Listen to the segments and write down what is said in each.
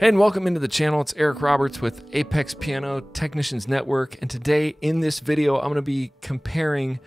Hey, and welcome into the channel. It's Eric Roberts with Apex Piano Technicians Network. And today in this video, I'm going to be comparing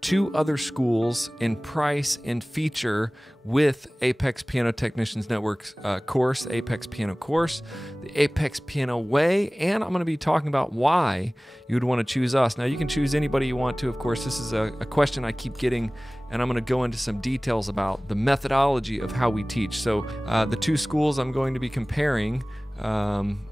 two other schools in price and feature with Apex Piano Technicians Network's uh, course, Apex Piano course, the Apex Piano Way, and I'm going to be talking about why you would want to choose us. Now, you can choose anybody you want to, of course. This is a, a question I keep getting, and I'm going to go into some details about the methodology of how we teach. So, uh, the two schools I'm going to be comparing um,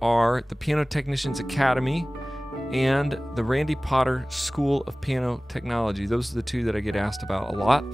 are the Piano Technicians Academy and the Randy Potter School of Piano Technology. Those are the two that I get asked about a lot.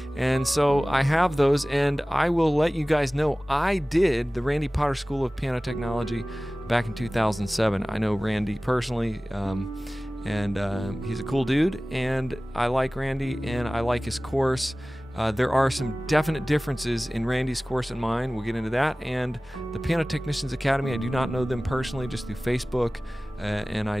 And so I have those, and I will let you guys know I did the Randy Potter School of Piano Technology back in 2007. I know Randy personally. Um, and uh, he's a cool dude, and I like Randy, and I like his course. Uh, there are some definite differences in Randy's course and mine. We'll get into that. And the Piano Technicians Academy, I do not know them personally, just through Facebook, uh, and I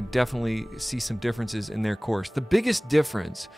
definitely see some differences in their course. The biggest difference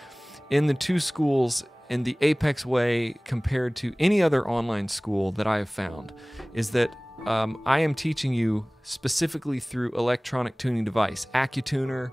in the two schools in the Apex way compared to any other online school that I have found is that um, I am teaching you specifically through electronic tuning device, AccuTuner,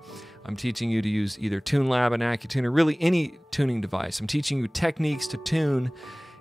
I'm teaching you to use either TuneLab and AccuTuner, really any tuning device. I'm teaching you techniques to tune.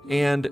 And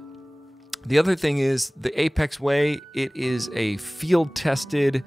the other thing is the Apex way, it is a field tested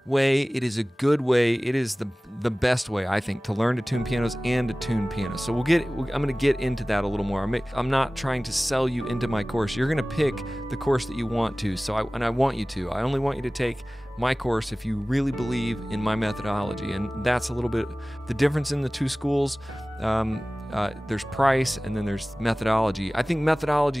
way. It is a good way. It is the the best way I think to learn to tune pianos and to tune pianos. So we'll get. I'm going to get into that a little more. I'm, I'm not trying to sell you into my course. You're going to pick the course that you want to. So I and I want you to. I only want you to take my course if you really believe in my methodology. And that's a little bit the difference in the two schools. Um, uh, there's price and then there's methodology. I think methodology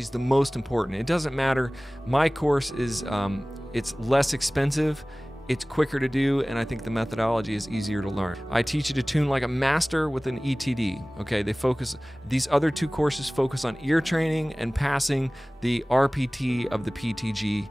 is the most important. It doesn't matter. My course is um, it's less expensive it's quicker to do, and I think the methodology is easier to learn. I teach you to tune like a master with an ETD. Okay, they focus, these other two courses focus on ear training and passing the RPT of the PTG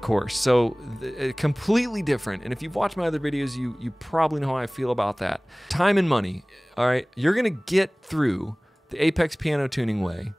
course. So uh, completely different. And if you've watched my other videos, you you probably know how I feel about that. Time and money. All right, you're gonna get through the Apex Piano Tuning Way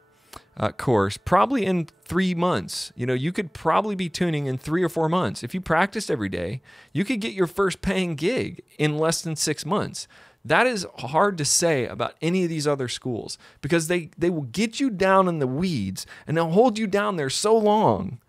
uh, course probably in three months. You know, you could probably be tuning in three or four months. If you practiced every day, you could get your first paying gig in less than six months. That is hard to say about any of these other schools because they, they will get you down in the weeds and they'll hold you down there so long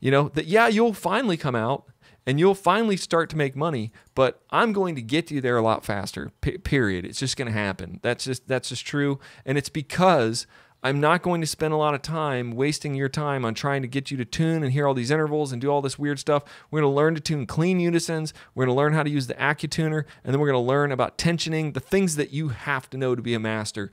you know, that yeah, you'll finally come out and you'll finally start to make money, but I'm going to get you there a lot faster. Period. It's just going to happen. That's just that's just true, and it's because I'm not going to spend a lot of time wasting your time on trying to get you to tune and hear all these intervals and do all this weird stuff. We're going to learn to tune clean unisons. We're going to learn how to use the AccuTuner, and then we're going to learn about tensioning, the things that you have to know to be a master.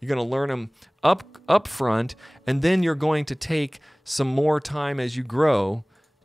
You're going to learn them up up front, and then you're going to take some more time as you grow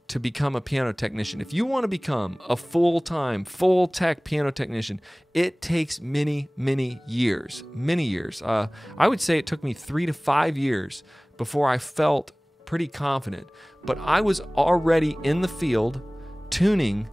to become a piano technician. If you want to become a full time, full tech piano technician, it takes many, many years. Many years. Uh, I would say it took me three to five years before I felt pretty confident. But I was already in the field tuning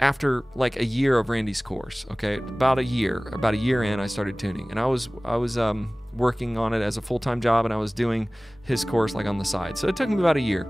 after like a year of Randy's course. Okay, about a year, about a year in, I started tuning, and I was I was um, working on it as a full time job, and I was doing his course like on the side. So it took me about a year.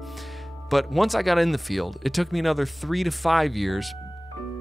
But once I got in the field, it took me another three to five years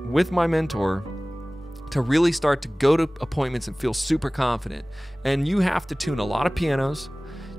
with my mentor to really start to go to appointments and feel super confident. And you have to tune a lot of pianos.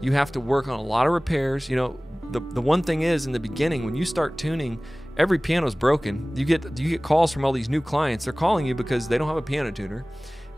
You have to work on a lot of repairs. You know, the, the one thing is in the beginning, when you start tuning, every piano is broken. You get you get calls from all these new clients. They're calling you because they don't have a piano tuner,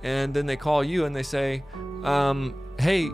and then they call you and they say, um, "Hey,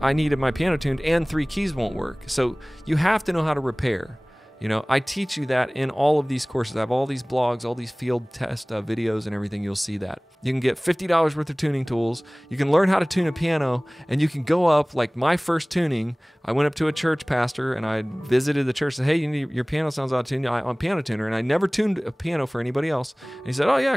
I needed my piano tuned and three keys won't work. So you have to know how to repair. You know, I teach you that in all of these courses. I have all these blogs, all these field test uh, videos and everything. You'll see that. You can get $50 worth of tuning tools. You can learn how to tune a piano and you can go up like my first tuning. I went up to a church pastor and I visited the church and said, Hey, you need, your piano sounds out of tune. I'm a piano tuner. And I never tuned a piano for anybody else. And he said, Oh, yeah,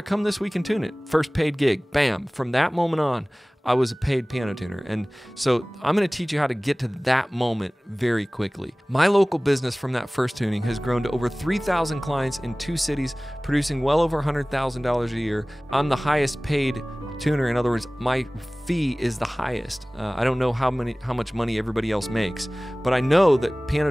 come this week and tune it. First paid gig. Bam. From that moment on, I was a paid piano tuner. And so I'm going to teach you how to get to that moment very quickly. My local business from that first tuning has grown to over 3,000 clients in two cities, producing well over $100,000 a year. I'm the highest paid tuner. In other words, my fee is the highest. Uh, I don't know how many how much money everybody else makes, but I know that piano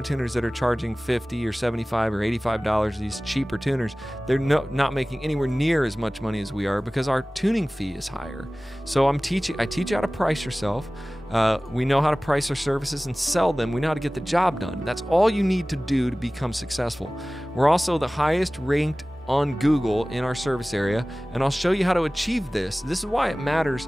tuners that are charging 50 or 75 or 85 dollars, these cheaper tuners, they're no, not making anywhere near as much money as we are because our tuning fee is higher. So I'm teaching. I teach you how to price yourself. Uh, we know how to price our services and sell them. We know how to get the job done. That's all you need to do to become successful. We're also the highest ranked on Google in our service area, and I'll show you how to achieve this. This is why it matters.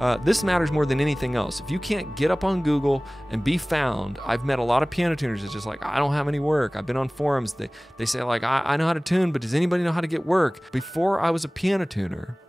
Uh, this matters more than anything else. If you can't get up on Google and be found, I've met a lot of piano tuners that's just like, I don't have any work. I've been on forums. They, they say, like, I, I know how to tune, but does anybody know how to get work? Before I was a piano tuner,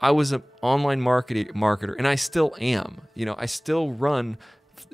I was an online marketing marketer, and I still am. You know, I still run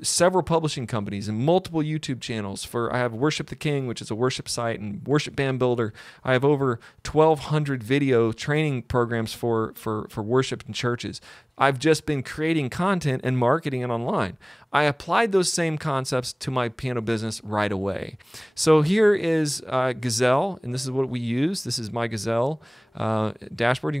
several publishing companies and multiple YouTube channels for I have Worship the King, which is a worship site, and Worship Band Builder. I have over 1,200 video training programs for for for worship in churches. I've just been creating content and marketing it online. I applied those same concepts to my piano business right away. So here is uh, Gazelle, and this is what we use. This is my Gazelle uh, dashboard. You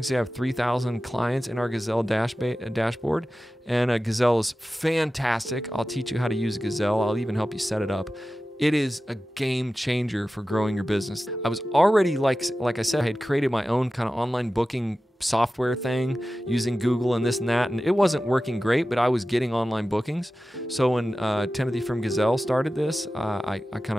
can see I have 3,000 clients in our Gazelle dash dashboard, and uh, Gazelle is fantastic. I'll teach you how to use Gazelle. I'll even help you set it up it is a game changer for growing your business. I was already like like I said, I had created my own kind of online booking software thing using Google and this and that, and it wasn't working great, but I was getting online bookings. So when uh, Timothy from Gazelle started this, uh, I, I kind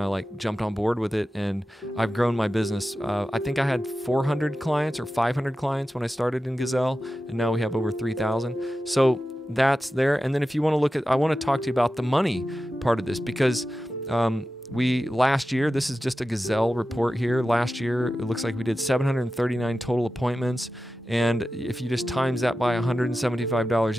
of like jumped on board with it, and I've grown my business. Uh, I think I had 400 clients or 500 clients when I started in Gazelle, and now we have over 3,000. So that's there. And then if you want to look at, I want to talk to you about the money part of this because um, we last year, this is just a Gazelle report here. Last year, it looks like we did 739 total appointments. And if you just times that by $175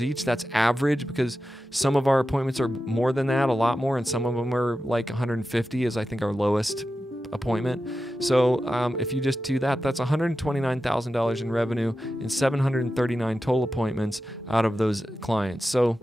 each, that's average because some of our appointments are more than that, a lot more, and some of them are like 150 is I think our lowest appointment. So um, if you just do that, that's $129,000 in revenue and 739 total appointments out of those clients. So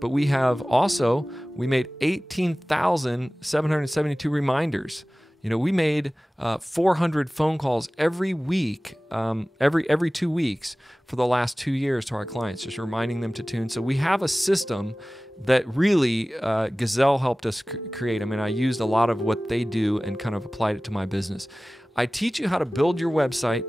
but we have also we made 18,772 reminders. You know, we made uh, 400 phone calls every week, um, every every two weeks for the last two years to our clients, just reminding them to tune. So we have a system that really uh, Gazelle helped us create. I mean, I used a lot of what they do and kind of applied it to my business. I teach you how to build your website,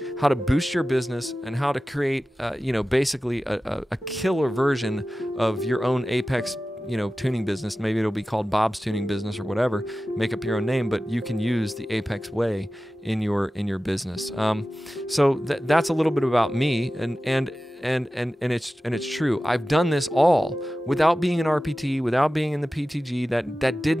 how to boost your business, and how to create, uh, you know, basically a, a, a killer version of your own Apex you know tuning business maybe it'll be called bob's tuning business or whatever make up your own name but you can use the apex way in your in your business um, so th- that's a little bit about me and and and and and it's and it's true. I've done this all without being an RPT, without being in the PTG. That that did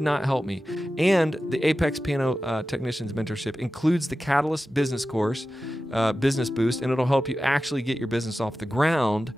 not help me. And the Apex Piano uh, Technicians Mentorship includes the Catalyst Business Course, uh, Business Boost, and it'll help you actually get your business off the ground.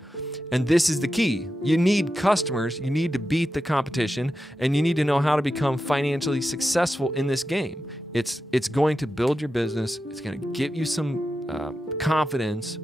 And this is the key. You need customers. You need to beat the competition, and you need to know how to become financially successful in this game. It's it's going to build your business. It's going to give you some uh, confidence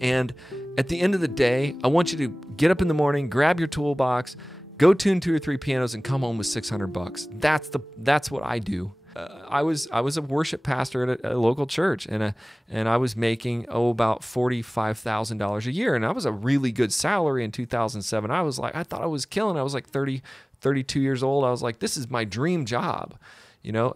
and at the end of the day, I want you to get up in the morning, grab your toolbox, go tune two or three pianos, and come home with 600 bucks. That's the that's what I do. Uh, I was I was a worship pastor at a, a, local church, and a, and I was making oh about forty five thousand dollars a year, and that was a really good salary in 2007. I was like I thought I was killing. I was like 30, 32 years old. I was like this is my dream job, you know.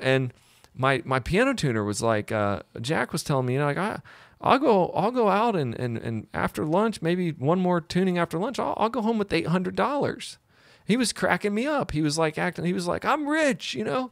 And my my piano tuner was like uh, Jack was telling me, you know, like I I'll go I'll go out and and, and after lunch, maybe one more tuning after lunch, I'll, I'll go home with eight hundred dollars. He was cracking me up. He was like acting. He was like, I'm rich, you know.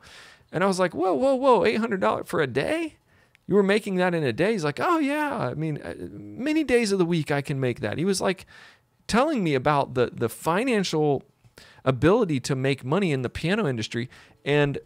And I was like, whoa, whoa, whoa, eight hundred dollars for a day? You were making that in a day? He's like, oh yeah. I mean, uh, many days of the week I can make that. He was like telling me about the the financial ability to make money in the piano industry and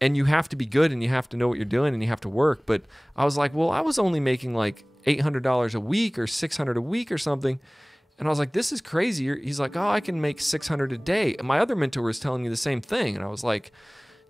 and you have to be good and you have to know what you're doing and you have to work. But I was like, well, I was only making like $800 a week or 600 a week or something. And I was like, this is crazy. He's like, oh, I can make 600 a day. And my other mentor was telling me the same thing. And I was like,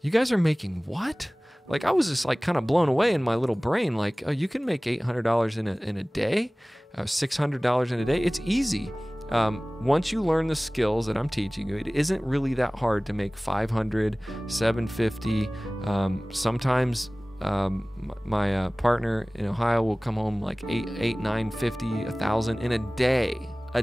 you guys are making what? Like I was just like kind of blown away in my little brain. Like, oh, you can make $800 in a, in a day, uh, $600 in a day. It's easy. um, once you learn the skills that I'm teaching you, it isn't really that hard to make 500, 750. Um, sometimes um, my uh, partner in Ohio will come home like eight, eight, nine, fifty, a thousand in a day, a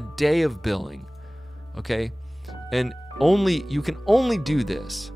day of billing. Okay, and only you can only do this.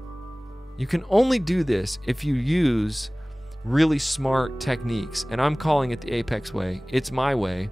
You can only do this if you use really smart techniques, and I'm calling it the Apex way. It's my way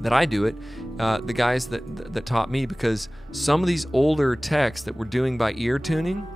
that I do it. Uh, the guys that that taught me because some of these older techs that were doing by ear tuning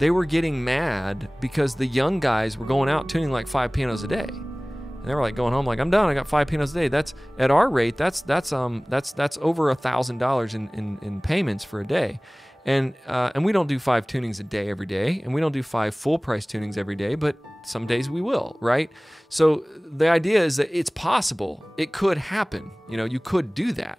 they were getting mad because the young guys were going out tuning like five pianos a day. And they were like going home like I'm done. I got five pianos a day. That's at our rate. That's that's um that's that's over a thousand dollars in in payments for a day, and uh, and we don't do five tunings a day every day, and we don't do five full price tunings every day. But some days we will, right? So the idea is that it's possible. It could happen. You know, you could do that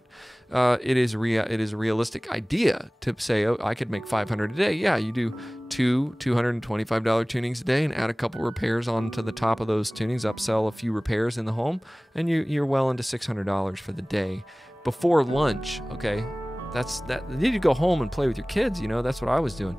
uh, it is rea- it is a realistic idea to say, oh, I could make 500 a day. Yeah, you do two $225 tunings a day and add a couple repairs onto the top of those tunings, upsell a few repairs in the home, and you, you're well into $600 for the day before lunch. Okay, that's that. You need to go home and play with your kids. You know, that's what I was doing.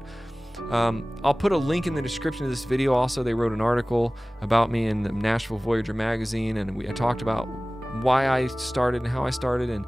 Um, I'll put a link in the description of this video. Also, they wrote an article about me in the Nashville Voyager magazine, and we I talked about why I started and how I started, and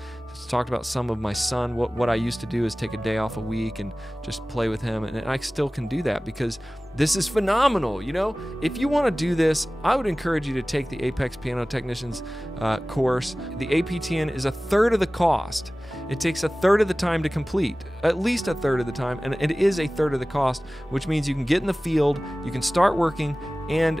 talked about some of my son. What what I used to do is take a day off a week and just play with him, and, I still can do that because this is phenomenal. You know, if you want to do this, I would encourage you to take the Apex Piano Technicians uh, course. The APTN is a third of the cost. It takes a third of the time to complete, at least a third of the time, and it is a third of the cost, which means you can get in the field, you can start working and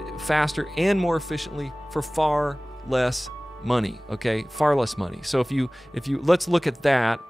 faster and more efficiently for far less money okay far less money so if you if you let's look at that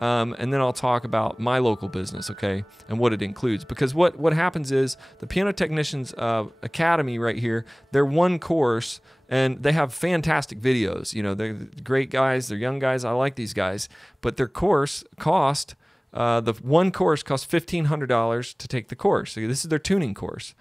um, and then I'll talk about my local business, okay, and what it includes. Because what what happens is the Piano Technicians uh, Academy right here, they're one course, and they have fantastic videos. You know, they're great guys, they're young guys. I like these guys, but their course cost. Uh, the one course costs fifteen hundred dollars to take the course. So this is their tuning course,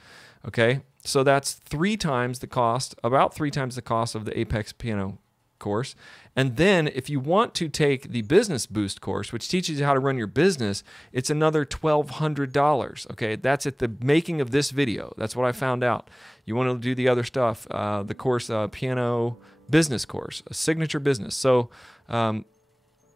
okay. So that's three times the cost, about three times the cost of the Apex Piano course. And then if you want to take the Business Boost course, which teaches you how to run your business, it's another $1,200. Okay, that's at the making of this video. That's what I found out. You want to do the other stuff, uh, the course, uh, piano business course, a signature business. So um,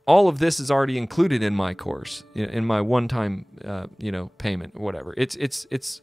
all of this is already included in my course, in my one-time, uh, you know, payment whatever. It's it's it's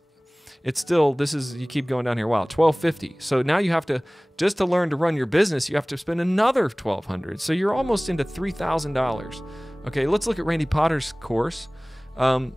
it's still this is you keep going down here. Wow, 1250. So now you have to just to learn to run your business, you have to spend another 1200. So you're almost into $3,000. Okay, let's look at Randy Potter's course. Um,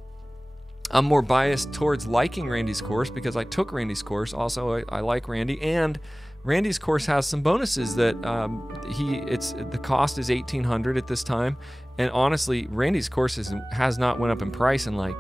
I'm more biased towards liking Randy's course because I took Randy's course. Also, I, I like Randy, and Randy's course has some bonuses that um, he it's the cost is 1800 at this time, and honestly, Randy's course is, has not went up in price in like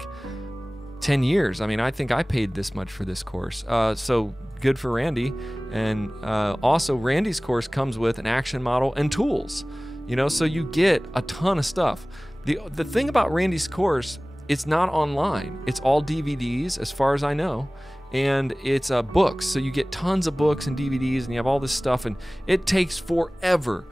10 years. I mean, I think I paid this much for this course. Uh, so good for Randy. And uh, also, Randy's course comes with an action model and tools. You know, so you get a ton of stuff. The, the thing about Randy's course, it's not online. It's all DVDs, as far as I know and it's uh, books. So you get tons of books and DVDs, and you have all this stuff, and it takes forever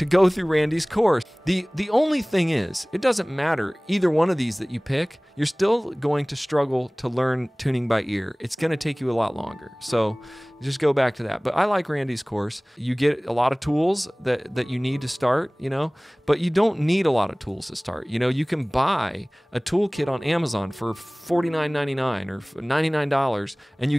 to go through Randy's course. The the only thing is, it doesn't matter either one of these that you pick, you're still going to struggle to learn tuning by ear. It's going to take you a lot longer. So just go back to that. But I like Randy's course. You get a lot of tools that that you need to start, you know, but you don't need a lot of tools to start. You know, you can buy a toolkit on Amazon for $49.99 or $99 and you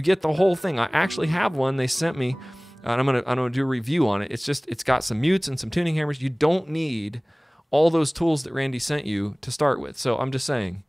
get the whole thing. I actually have one they sent me and I'm gonna I'm gonna do a review on it. It's just it's got some mutes and some tuning hammers. You don't need all those tools that Randy sent you to start with. So I'm just saying,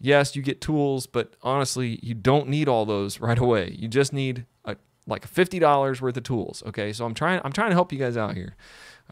yes, you get tools, but honestly, you don't need all those right away. You just need a, like fifty dollars worth of tools. Okay, so I'm trying I'm trying to help you guys out here.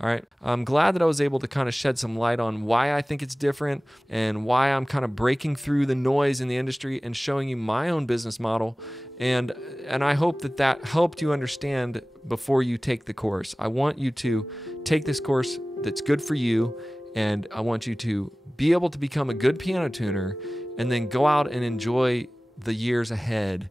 All right. I'm glad that I was able to kind of shed some light on why I think it's different and why I'm kind of breaking through the noise in the industry and showing you my own business model. And and I hope that that helped you understand before you take the course. I want you to take this course that's good for you and I want you to be able to become a good piano tuner and then go out and enjoy the years ahead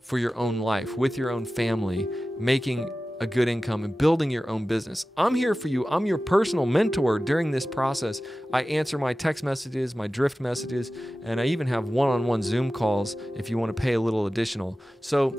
for your own life with your own family, making a good income and building your own business. I'm here for you. I'm your personal mentor during this process. I answer my text messages, my drift messages, and I even have one on one Zoom calls if you want to pay a little additional. So,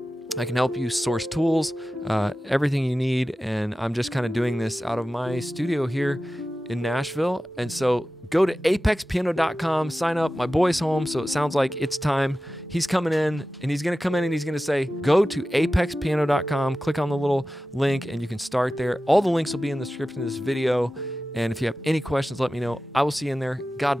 I can help you source tools, uh, everything you need. And I'm just kind of doing this out of my studio here in Nashville. And so go to apexpiano.com, sign up. My boy's home, so it sounds like it's time. He's coming in and he's going to come in and he's going to say, go to apexpiano.com, click on the little link, and you can start there. All the links will be in the description of this video. And if you have any questions, let me know. I will see you in there. God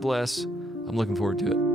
bless. I'm looking forward to it.